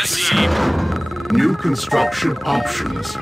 received. New construction options.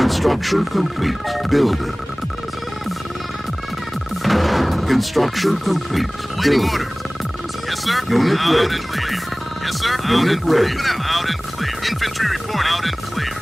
Construction complete. Building. Construction complete. Building. Yes, sir. Unit Out ready. and clear. Yes, sir. Out Unit and ready. Moving out. Out and clear. Infantry reporting. Out and clear.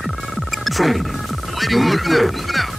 Training. Awaiting Unit orders. ready. Moving out.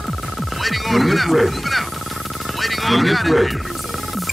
Awaiting orders. Unit ready. Moving out. Awaiting orders. Unit ready.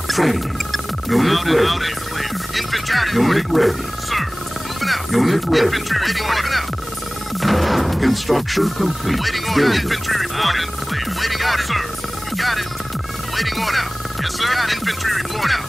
Training. Unit Out and out ready. and clear. Infantry Unit ready. Sir. Moving out. Unit ready. Infantry waiting order. Moving. Construction complete. Waiting order. Building. Infantry reporting. Clear. Waiting order, sir. You got it. Waiting order. Yes, sir. Infantry reporting.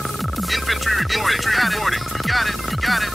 Infantry reporting. Infantry reporting. You got it. You got it.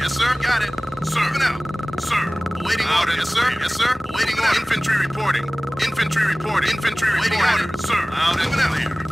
Yes, sir. Got it. Sir. Moving out. Sir. Awaiting order. Yes, sir. Yes, sir. Awaiting order. Infantry reporting. Infantry reporting. Infantry reporting. Waiting order. Sir. Out and clear.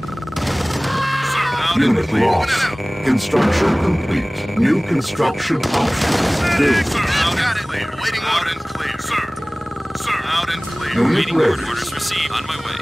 Sir. Out and Unit lost. Construction complete. New construction options. Building. Sir. Out and clear. Waiting. Out and clear. Sir. Sir. Out and clear. Unit Waiting ready. Orders received. On my way.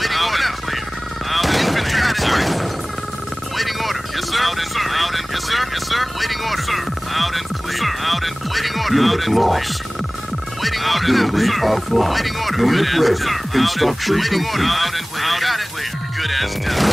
Waiting order. Out clear. Out and infantry reporting. Waiting order. Yes, sir. Out and sir. Out and yes, sir. Yes, sir. Waiting order. Sir. Out and clear. Sir. Out and waiting order. out Unit and lost. clear. Waiting order. Building sir. offline. Waiting order. Unit Good as ready. sir. Out and- Construction waiting order. complete. Out and clear. Out and clear. Good as done.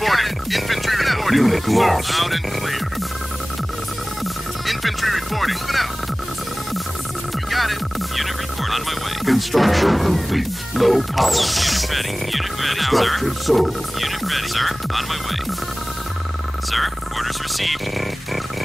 Reporting. Infantry reporting. Unit lost. Out and clear. Infantry reporting. Moving out. You got it. Unit report. On my way. Construction complete. Low power. Unit ready. Unit ready, sir. Structure sold. Unit ready, sir. On my way. Sir, orders received.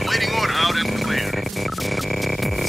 Waiting order. Out and clear.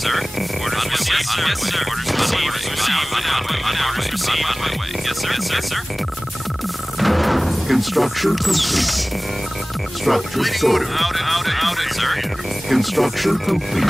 Sir, orders On my received. sir. Yes, sir. Orders received. Orders received. On my way. On orders received. On my way. Yes, sir. Yes, sir. Construction complete. Structure. Out out out Sir, Construction complete.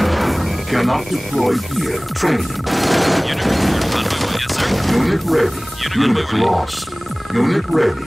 Cannot deploy here. Training. unit report. On my way. Yes, sir. Unit ready. Unit Unit lost. Unit ready.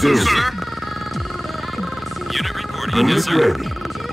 Building. Sir. Unit reporting. Unit Yes, sir. ready.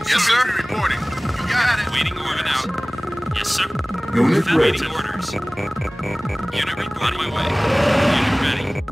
Yes, sir. Reporting. You got it. Waiting order out. Yes, sir. Unit ready. Waiting orders. Unit report. On my way.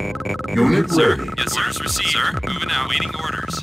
Unit ready. Sir. ready. Yes, sir. Orders received. Sir, moving out. Waiting orders.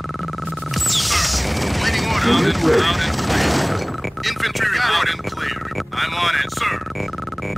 Waiting order. Unit ready. and, out and clear. Infantry reporting. Clear. I'm on it, sir.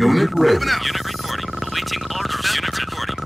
Unit ready. Moving out. Unit reporting. Awaiting orders. Unit reporting.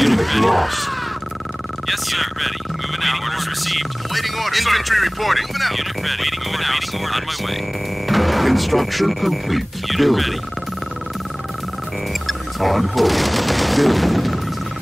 Unit ready. lost. Yes, sir. Unit ready. Moving out. Orders received. Waiting order. Infantry reporting. Moving out. Unit ready. Waiting moving out. Waiting orders. On my way. Construction complete. Unit Building. ready. On hold. Building.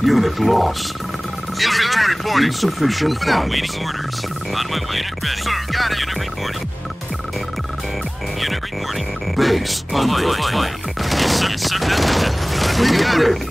Unit lost. Infantry reporting. Insufficient funds. Waiting orders. On my way. Unit ready. Sir, got it. Unit reporting. Unit reporting. Base under Ahoy, attack. Yes, sir. Yes, sir. Unit ready.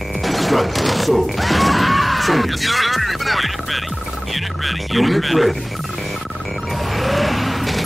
Structure sold. Training. Yes, sir. Unit ready. Unit ready. Unit, Unit ready. ready.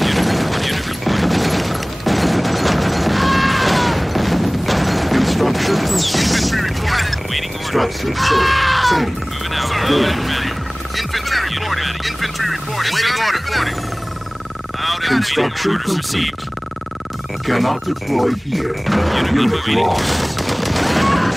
Unit report. Unit reporting. Construction complete. Infantry reporting. Waiting orders. Structure sold. Training. Moving out. Ready. Infantry reporting. Infantry reporting. Waiting order. Reporting. Out and Construction complete. received. Cannot deploy here. Unit Unit lost.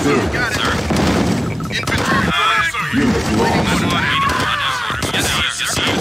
Building. Got it. Sir. Infantry reporting. Unit lost. on it. Waiting on out orders. Yes, sir. Yes, sir.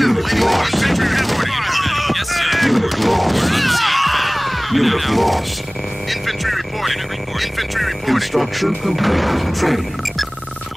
Unit lost. infantry reporting. Yes, sir. Unit lost. Unit lost. Infantry reporting. Infantry reporting. Construction complete. Training.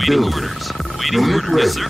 Waiting Building. orders. Waiting Unit orders. Ready. Yes, sir.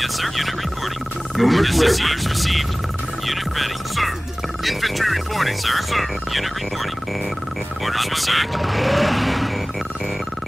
Yes, sir. Unit reporting. Unit Yes, ready. received. Received. Unit ready. Sir. Infantry reporting. Sir. Sir. Unit reporting. Orders received.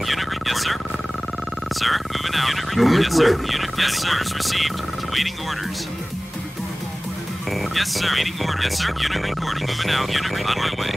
Unit reporting. Yes, sir. Sir, moving out. Unit reporting. Unit yes, sir. ready. Unit ready. Yes, sir. Orders received. Waiting orders. Yes, sir. Waiting orders. Yes, sir. Unit reporting. Moving out. Unit re- on my way.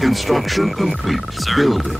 Construction complete. Sir. Building.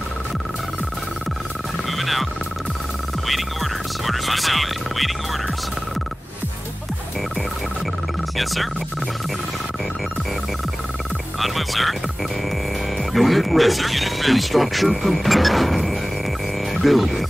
Sir. On my way. Sir. Unit ready. sir. Unit ready. Construction complete. Building.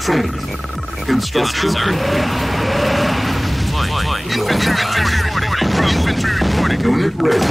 Training. Construction Yes, complete. Infantry reporting. Infantry reporting. Unit ready.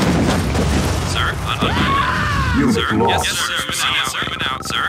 Sir, on my way. Unit Sir, lost. yes, sir. Moving out, sir. Moving out, sir.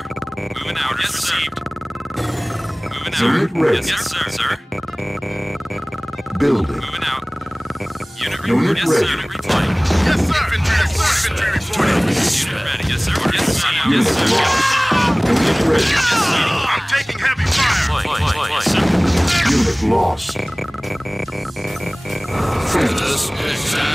Moving out. Yes, received. out. Unit ready. Yes, sir.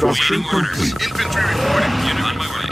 Construction complete. Infantry reporting. Unit on my way.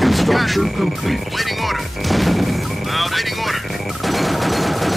Construction complete. Waiting order. Loud waiting order.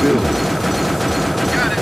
Building. Got it.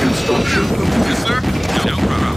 Construction complete. Yes, sir. No problem.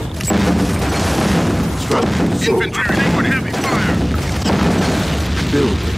Structure. Infantry reporting. Heavy fire. Building.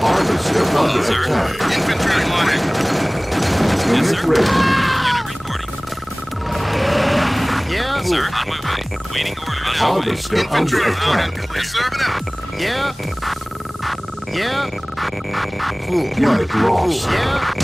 Harvester under sir. attack. Infantry reporting. Unit sir. Unit reporting. Yeah, Sir, on my way. Waiting order. On my way. Harvester Infantry loud attack. and clear. Serving out. yeah, yeah. Unit lost. Yeah.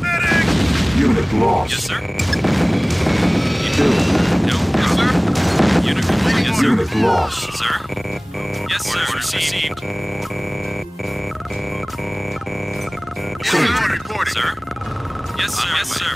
Medic. Unit lost. Yes, sir. Building. No. Yes, sir. Unit reporting. Yes, sir. Unit lost. Sir. Yes, sir. Orders received. Infantry reporting. Sir. Yes, sir. Yes, sir.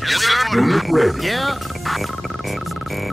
Yes, sir. Unit ready. Yeah,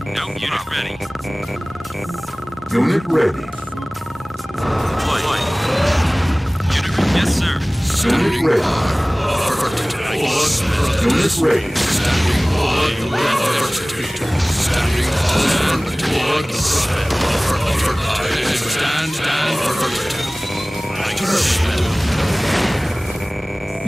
No. Unit ready. Unit ready. Deploy. Unit ready. Yes, sir. Unit ready. Unit ready.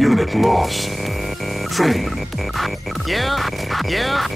Unit lost. Training. yeah, yeah.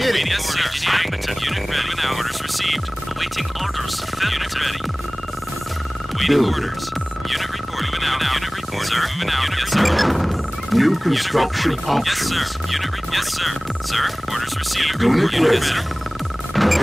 Hit it. Yes, sir. Engineering. Unit ready. Now orders received. Awaiting orders. Unit ready. Waiting Building. orders. Unit report. Moving out. Unit report. Sir. Moving out. Yes, sir. New Unit construction reporting. Yes, options. sir. Unit re- Yes, sir. Sir. Orders received. Unit ready. Yes, sir.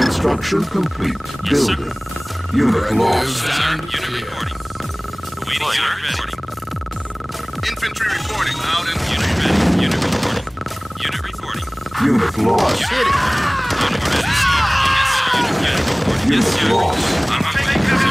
Construction complete. Yes, sir. Building. Unit lost. Sir. Unit reporting. Waiting. Unit ready. Infantry reporting. Loud and. Unit ready. Unit reporting. Unit reporting. Unit lost. Unit orders received. Yes, sir. Unit, unit. Yes, Unit lost. On my way. Yes,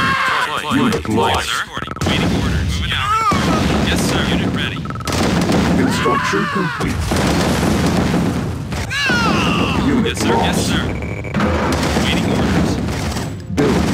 Unit lost. Waiting orders. Moving out. Yes, sir. Unit ready. Construction complete. No! Unit Yes, sir. Lost. Yes, sir. Waiting orders. Building.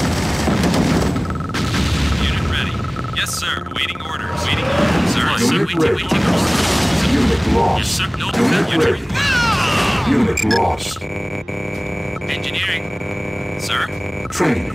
Unit ready. Yes, sir. Waiting orders. Waiting orders. Sir. Unit. Waiting, ready. waiting. Unit Yes, lost. sir. No. Unit ready. reporting. Unit lost. Engineering. Sir. Training.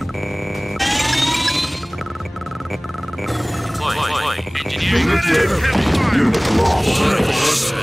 Deploy. Deploy. Engineering. Unit ready. Unit lost.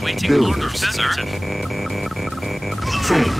Awaiting Building. orders. Sir. Training.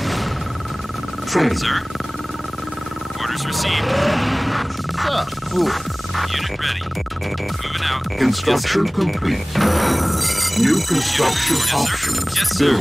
Training. Sir. Construction complete. New construction options. Yes, sir.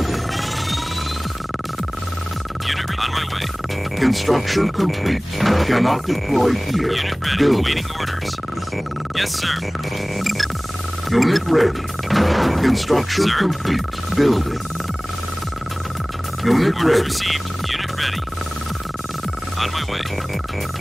Unit re- on my way. Construction complete. Cannot deploy here. Unit ready. Building. Waiting orders. Yes, sir. Unit ready. Construction Sir. complete. Building. Unit Orders ready. received. Unit ready. On my way.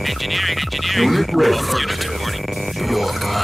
Engineering. Engineering. Unit ready. Unit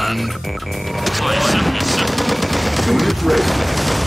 command. Deploy, sir. Yes, sir. Unit ready.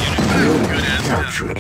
Unit ready. Building captured.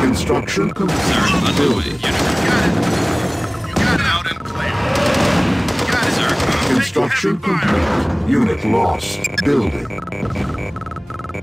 Construction Sir, complete. on my way. Unit ready. Got it. You got it. Loud and clear. Got it, Sir. Construction Taking heavy fire. complete. Unit lost. Building.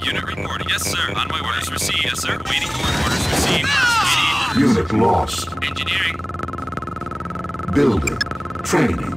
Unit reporting. Yes, sir. On my orders received. Yes, sir. Waiting order. Orders received. Waiting Unit lost. Engineering. Building. Training.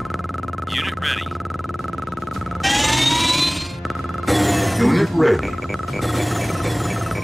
Ready.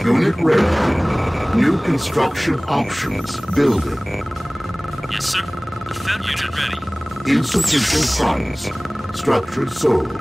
Unit ready. New construction options. Building. Yes, sir. Affirmative. Unit ready. Insufficient funds. Structure sold.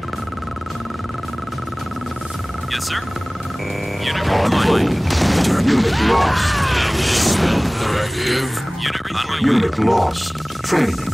Yes, sir. Unit On hold. Unit lost. Unit re- on my way. Unit lost. Training.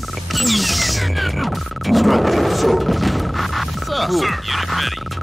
Structure sold. Sir. Unit ready.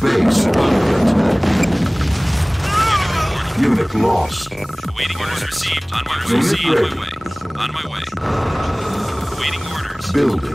Base under attack. Unit lost. Awaiting orders received. On orders Unit received. On my way. On my way. Awaiting orders. Building.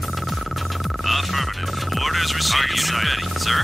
Affirmative. Orders received. Unit ready, sir.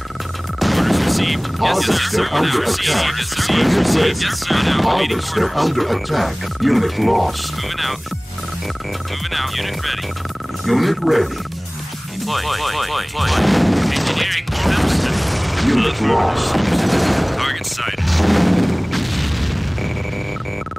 Orders received. Yes, yes, sir. Under Orders received. attack. Yes, sir. Unit Orders ready. received. Yes, sir. Now awaiting Harvester orders. under attack. Unit lost. Moving out. Moving out. Unit ready. Unit ready. Deploy. Deploy. Deploy. Engineering orders. Unit lost. Target sighted.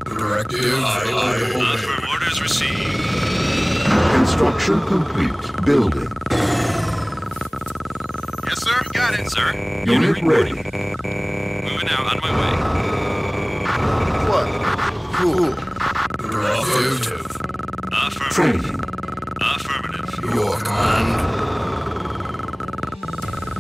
Directive. I, I obey. Orders received. Construction complete. Building. Yes, sir. Got it. Sir. Unit ready. Moving out. On my way. What? Who? Directive. Affirmative. Training. Affirmative. Your command.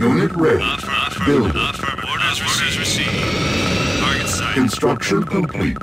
Unit ready. Affirmative. Building. Orders received. Target sighted. Construction complete.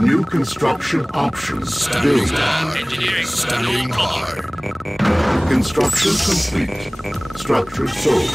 New construction options. Standing Building. stand. Engineering. Standing by. Construction complete. Structure sold.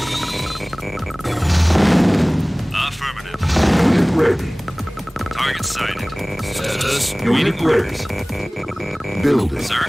Affirmative. Unit ready. Target sighted. Status. Unit ready. Building. Sir.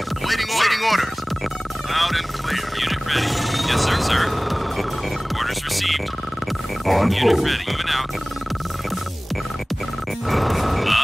On Unit hold. ready. Moving out.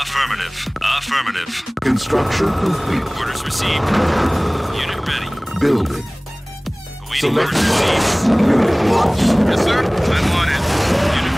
Affirmative. Affirmative. Construction complete. Orders received. Unit ready. Building. Awaiting Select orders received. Unit lost. Yes, sir. I'm on it. Unit.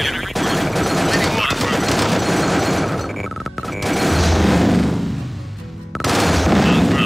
Unit reporting. Waiting orders.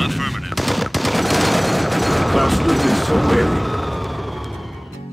Affirmative. Cluster missile ready.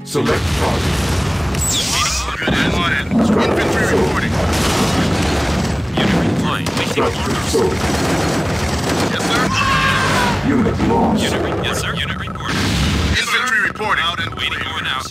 Select target. Infantry reporting. Unit reporting. Structure sold. Yes, sir. Unit lost. Unit re- yes, sir. Unit reporting. Infantry reporting. Loud and Waiting moving out.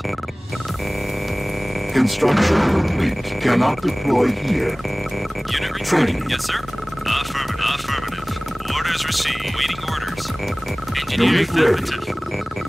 Construction complete. Cannot deploy here. Unit reporting. Training. Yes, sir. Affirmative. Affirmative. Orders received. Waiting orders. Unit Engineering ready.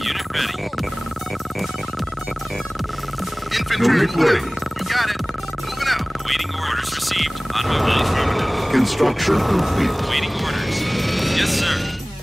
Unit ready. Infantry reporting. Ready. You got it. Moving out. Awaiting orders received. On my way. Affirmative. Construction complete. Waiting orders. Yes, sir.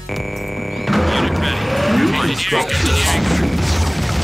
Unit ready. New Engineering. construction options.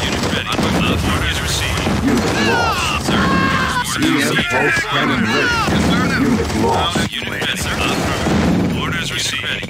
Unit ready. On my way. Orders received. Unit lost. Sir. Orders EM received. pulse cannon ready. Yes, Unit lost. Unit ready, sir. Affirmative. Orders received.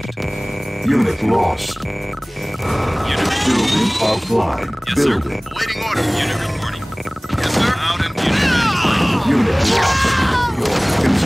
Unit lost. Unit. Building offline. Yes, sir. Building. Waiting orders. Unit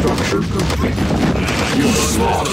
Construction complete. Unit lost.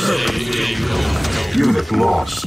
Unit lost.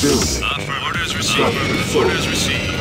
Building. Affirmative. Orders Structure received. sold. Orders received.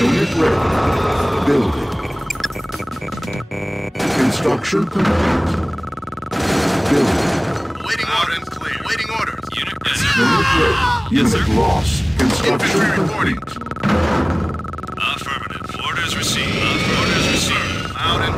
Unit ready. Building. Construction complete. Building. Waiting orders. Clear. Waiting orders. Unit yes. Unit ready. Yes, Unit sir. lost. Construction Infantry reporting. complete. Affirmative. Orders received. Affirmative. Orders received. Loud and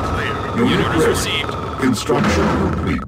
clear. Unit Unit orders ready. received. Construction complete.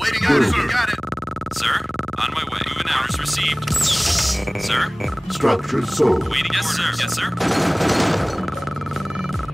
Waiting orders. Building. Got it. Sir. On my way. Moving out. Orders received. Sir. Structure sold. Waiting. Yes, sir. Yes, sir.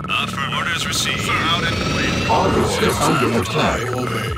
Affirmative. Orders received. Sir, loud and clear. Harvester under attack. obey.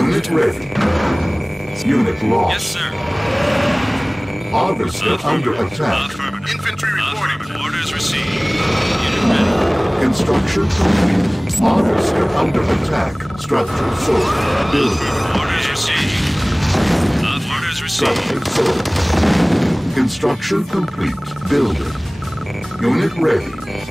Unit ready. Unit Yes, lost. sir. Harvester under attack. Affirmative. Infantry reporting. Affirmative. Orders received. Unit ready. Construction complete. Harvester under attack. Structure sold. Building. Orders received. Affirmative. Orders received. Structure sold. Construction complete. Building. Unit ready.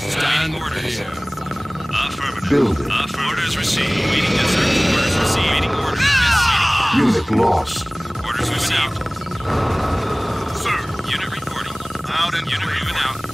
Stand orders. Affirmative. Building. Affirmative. Orders received. Waiting, sir. Orders received. Waiting orders. Yes, Unit lost. Orders received. Sir, Unit reporting. loud and Unit moving out.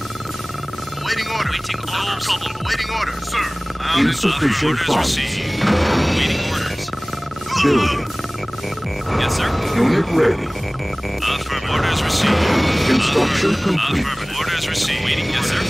Awaiting orders. Waiting orders. Awaiting orders. Sir, loud Insufficient Orders funds. received. Waiting orders. Building. Yes, sir. Unit ready. Affirmative. Orders received. Construction Construction complete. Affirmative. Orders received. Waiting. Yes, sir.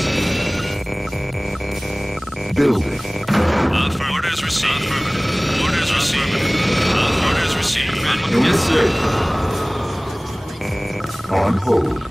Building. Affirmative. Orders received. Affirmative. Orders received. Affirmative. Orders received. Ready. Unit Yes, sir. ready. On hold.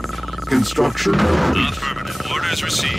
Construction complete. Affirmative. Orders received.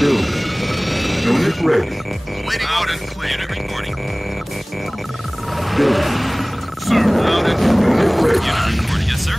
Building. Unit ready. Waiting Out and clear. Unit reporting. Building. Sir, out and Unit ready. Unit reporting. Yes, sir.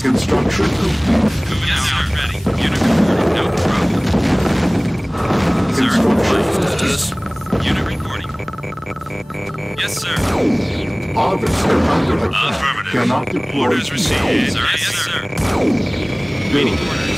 Construction complete. Moving out. Sir. Ready. Unit reporting. No problem. Sir. Construction. Unit reporting. Yes, sir. Harvester under attack. Affirmative. Cannot deploy. Orders received. Sir. Yes, sir. Building. Orders.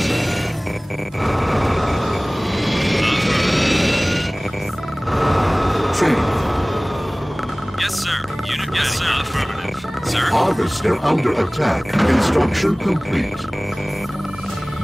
Harvester under attack. Construction complete.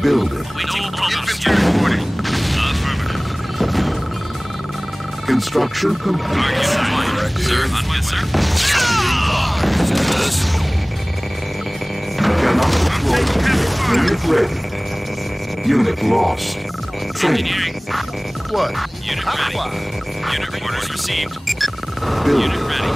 Building. Waiting infantry reporting. Affirmative. Construction complete. Target. Sir. On my sir. Cannot deploy. Unit ready. Unit lost. Training. Engineering. What? Unit ready. Unit orders received. Building. Unit ready.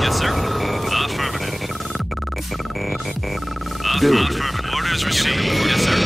Yes, sir. Affirmative. Orders received. Yes, sir.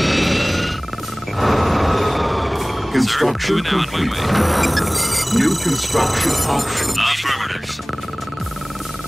Sir, Construction moving out on my complete. way. New construction options. Affirmative.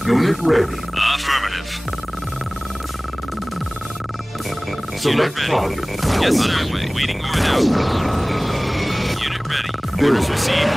Unit ready. Affirmative. Select ready. target. Yes, sir. Way. Waiting order out. Unit ready. Orders received.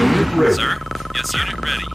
Unit ready. Sir. Yes, sir. Unit ready.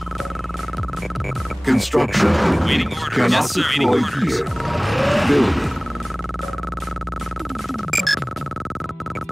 Construction. Waiting orders. Cannot Yes, sir. Waiting orders. here. Building.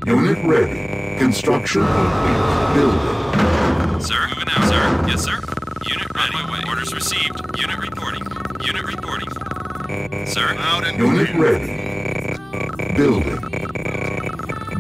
Unit ready. Construction complete. Building. Sir. Moving out. Sir. Yes, sir. Unit ready. On my way. Orders received. Unit reporting. Unit reporting. Sir. Out and Unit ready. Building.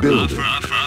Building.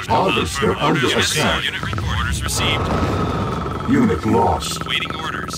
Harvester under Yes, sir. Unit report. Orders received. Unit lost. Waiting orders.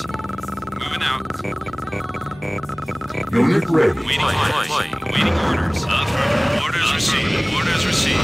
Unit ready. Waiting orders. Waiting orders. Affirmative. Orders received. Orders received.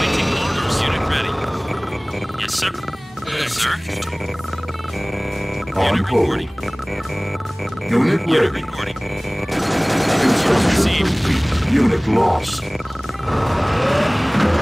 Waiting orders. Unit ready. Yes, sir. Yes, sir. On Unit hold. reporting. Unit Unit ready. reporting. Construction Received. complete. Unit lost.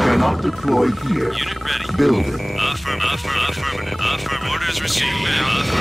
Cannot deploy here. Unit ready. Building. Affirmative. Affirmative. Affirmative. Orders received. Affirmative.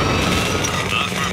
Affirmative.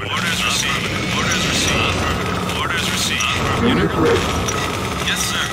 Unit ready. Yes, sir.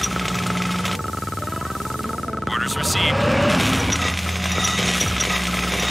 Orders received.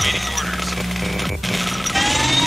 Waiting orders.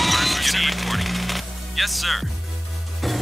Orders received. Unit Reporting. Yes, sir.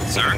Sir?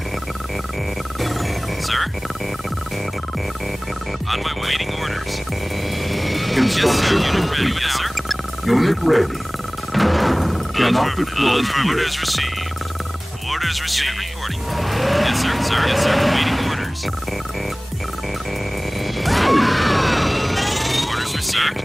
Sir? On my way. Waiting orders. Yes, sir. Unit ready. Yes, sir. Unit ready. Cannot deploy Affirmative. Orders received. Orders received.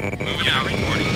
Moving out. Reporting.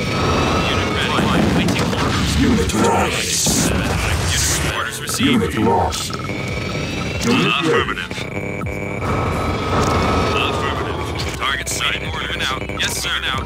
Unit ready. Waiting orders. Unit lost. Unit orders received. Unit lost. Unit. Affirmative. Affirmative. Target sighted. Moving out. Yes, sir. Now.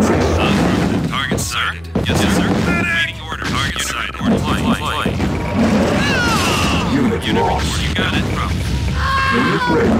Affirmative. Target sighted. Yes, sir. Waiting order. Target sighted. Fly, fly. Unit Unit lost. You got it. Unit ready.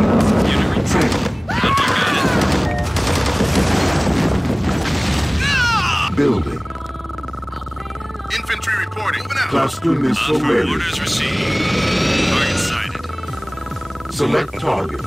Unit report. Reporting. Cluster missile ready. Orders received. Target sighted. Select target.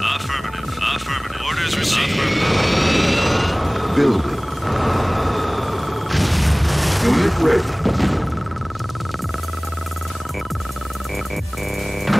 Affirmative. Affirmative. Orders received. Building. Unit ready.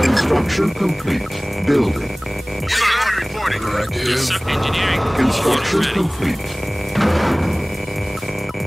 Construction complete. Building. Infantry reporting. Directive. Sir, engineering. Construction complete.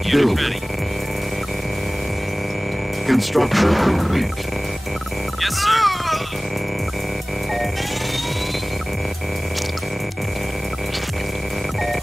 Unit Building. ready. Construction complete. Yes, sir.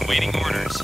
Waiting orders.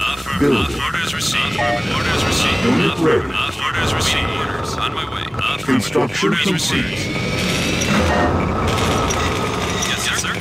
Affirmative. Building. Orders received. Orders received. Unit ready. Orders received. Orders on my way. Construction Orders complete. received. Yes, sir.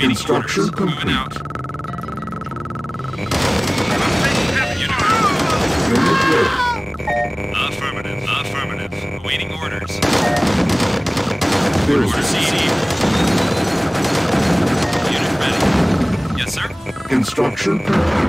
Construction orders. Moving complete. out. Building. Received. Unit ready. Yes, sir. Construction.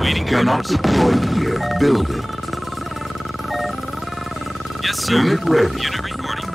Waiting Cannot orders. deploy here. Building. Yes, sir. Unit ready. Unit reporting.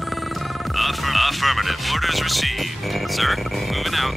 Affirm- affirmative. Orders received. Sir, moving out.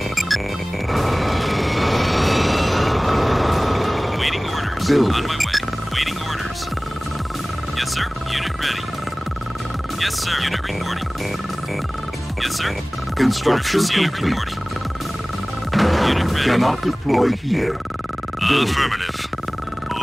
Waiting orders. Building. On my way. Waiting orders. Yes, sir. Unit ready. Yes, sir. Unit reporting. Yes, sir. Construction complete. Unit ready. Cannot deploy here. Building. Affirmative.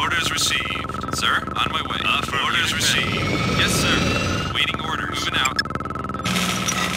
Orders received. Sir, on my way. Affirmative. Orders received. Yes, sir. Waiting orders. Moving out.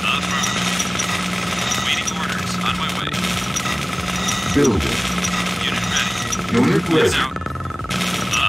Affirmative. Waiting orders. On my way. Building. Unit ready. Unit Yes, ready. out.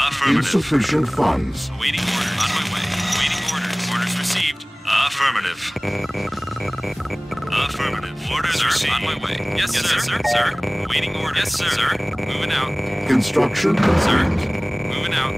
Affirmative. Insufficient funds. Waiting orders. On my way. Waiting orders. Orders received. Affirmative. Affirmative. Orders received. On my way. Yes, sir. sir. Sir. Waiting orders. Yes, sir. Sir. Moving out. Construction Sir. Moving out.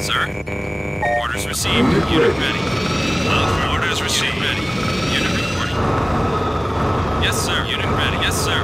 Sir. Orders received. Unit Unit ready. ready. Orders received. ready. Unit reporting. Yes, sir. Unit ready. Yes, sir.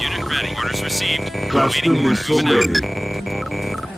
Unit ready. Orders received. Cluster Waiting orders. Moving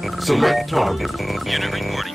out. Select target. Unit reporting.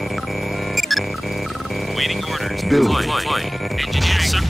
Building. Engineering. Sir.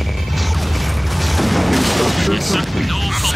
Construction Yes, sir. complete. No fault.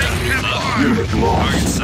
Unit lost.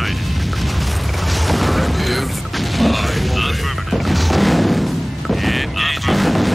If I obey. Affirmative.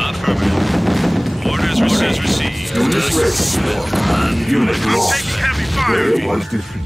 Affirmative. Orders received. received. Unit lost. taking heavy Player fire. was defeated.